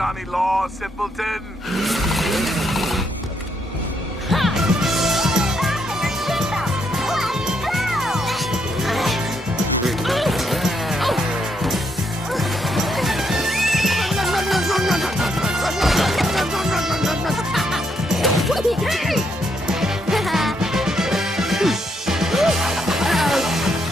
family law, simpleton.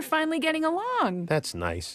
Are finally getting along. That's nice.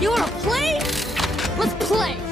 You wanna play? Let's play!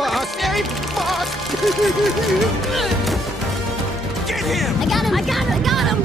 Save us! Save us! Get him! I got him! I got him! I got him!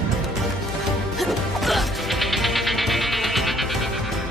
Uh-huh.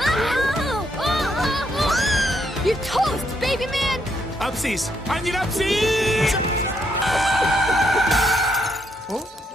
Uh-huh. Oh, oh, oh. You're toast, baby man! Upsies! I need upsies!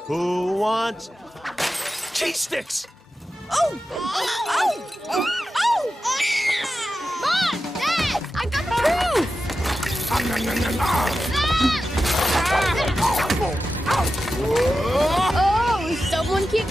Who wants? Cheese sticks! Oh! Oh!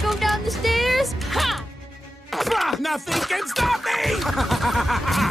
Go down the stairs? Ha! Ah, Nothing can stop me!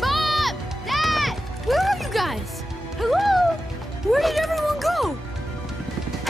Mom! Dad! Where are you guys? Hello? Where did everyone go?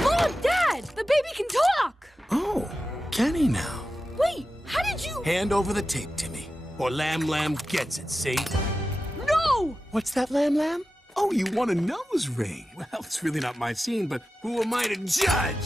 Mom! Dad! The baby can talk! Oh, can he now? Wait, how did you... Hand over the tape, Timmy. Or Lamb Lamb gets it, see? What's that, Lamb Lamb? Oh, you want a nose ring? Well, it's really not my scene, but who am I to judge?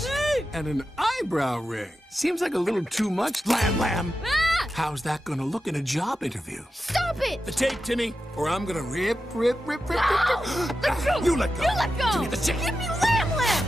and an eyebrow ring. Seems like a little too much, Lamb Lamb. Ah! How's that gonna look in a job interview? Stop it! The tape, Timmy, or I'm gonna rip, rip, rip, rip, rip, No! rip. Let go! You let go. You let go! Give me the tape. Give me Lamb Lamb!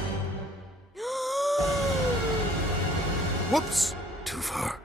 Whoops. Too far.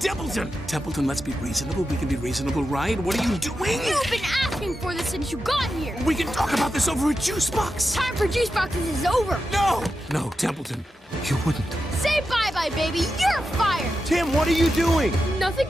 Templeton! Templeton, let's be reasonable. We can be reasonable, right? What are you doing? You've been asking for this since you got here! We can talk about this over a juice box. Time for juice boxes is over! No! No, Templeton, you wouldn't. Say bye-bye, baby! You're fired! Tim, what are you doing? Nothing?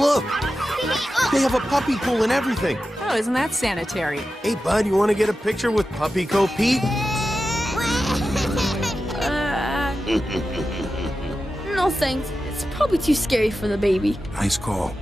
Look. They have a puppy pool and everything. Oh, isn't that sanitary? Hey, bud, you want to get a picture with Puppy Co Pete? Uh, No thanks. It's probably too scary for the baby. Nice call.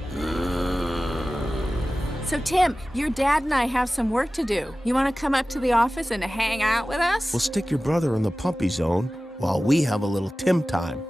so, Tim, your dad and I have some work to do. You want to come up to the office and hang out with us? We'll stick your brother in the puppy zone while we have a little Tim time.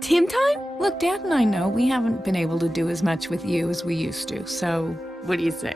Tim time? Look, Dad and I know we haven't been able to do as much with you as we used to, so what do you say?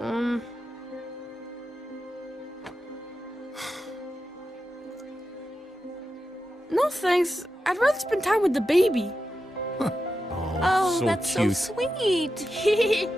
Um. No thanks. I'd rather spend time with the baby. Oh, so that's cute. so sweet.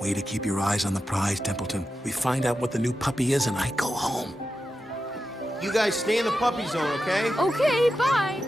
Way to keep your eyes on the prize, Templeton. We find out what the new puppy is, and I go home. You guys stay in the puppy zone, okay? okay, bye.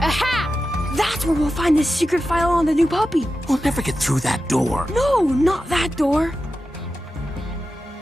Aha! That's where we'll find the secret file on the new puppy. We'll never get through that door. No, not that door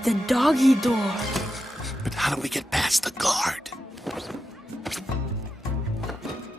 the doggy door. But how do we get past the guard?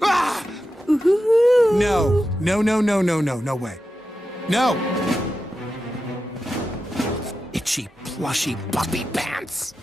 Ah! No, no, no, no, no, no, no way. No! Itchy, plushy puppy pants.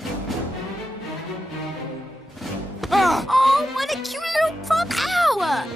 Ah! Oh, what a cute little pup! Ow!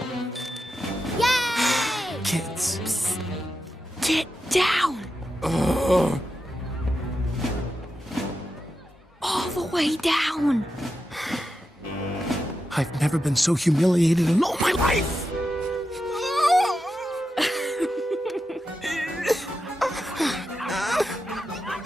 Yay! Kids. Psst. Get down! Ugh. I've never been so humiliated in all my life!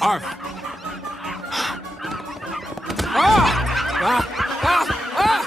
Arf! Ah! Ah! Ah! Ah!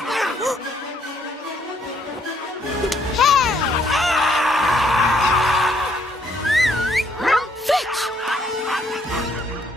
Fetch!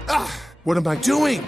Ah! What am I doing?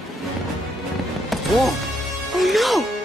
Whoa! Oh no!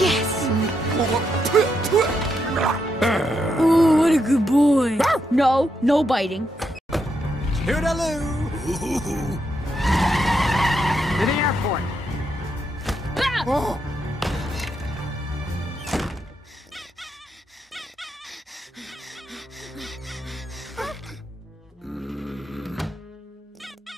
Yes! Ooh, what a good boy. No, no biting. Toodaloo. To the airport. Oh!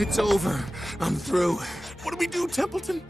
It's over. I'm through. What do we do, Templeton?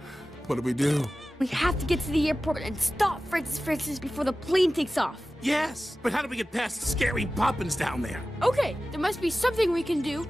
What do we do? We have to get to the airport and stop Francis Francis before the plane takes off. Yes, but how do we get past scary Poppins down there? Okay, there must be something we can do.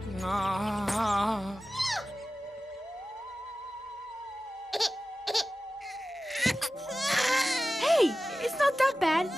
Hey, it's not that bad.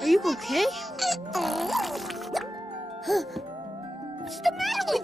Are you okay?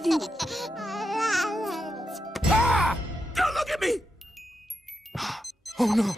What's the matter with you? Ah! Don't look at me! Oh no.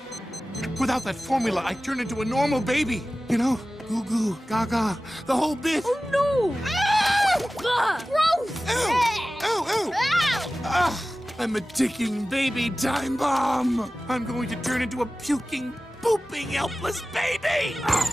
Without that formula, I turn into a normal baby. You know, goo goo, gaga, the whole bit. Oh no! Ugh, gross! Ow! Ow! Ow! Ah, I'm a ticking baby time bomb. I'm going to turn into a puking, pooping, helpless baby. Ah!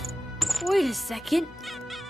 Wait a second.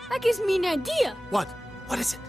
That gives me an idea. What? What is it?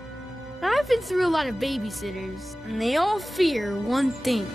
I've been through a lot of babysitters, and they all fear one thing.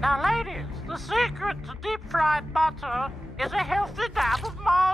Now, ladies, the secret to deep fried butter is a healthy dab of margarine.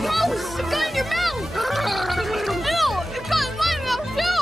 Gross! It got in your mouth! Ew! It got in my mouth too!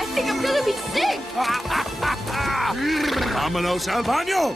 I think I'm gonna be sick! Vámonos al baño.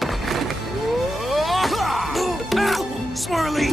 Ow! Swirly.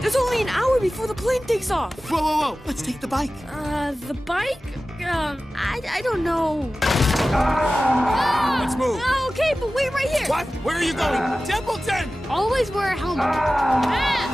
There's only an hour before the plane takes off! Whoa, whoa, whoa! Let's take the bike. Uh, the bike? Um, I, I don't know. Ah! Let's move. Ah, okay, but wait right here! What? Where are you going? Templeton! Always wear a helmet. Ah!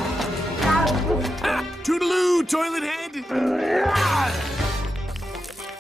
Ah, toodaloo, toilet head.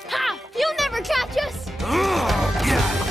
Ha! You'll never catch us! Oh, yeah.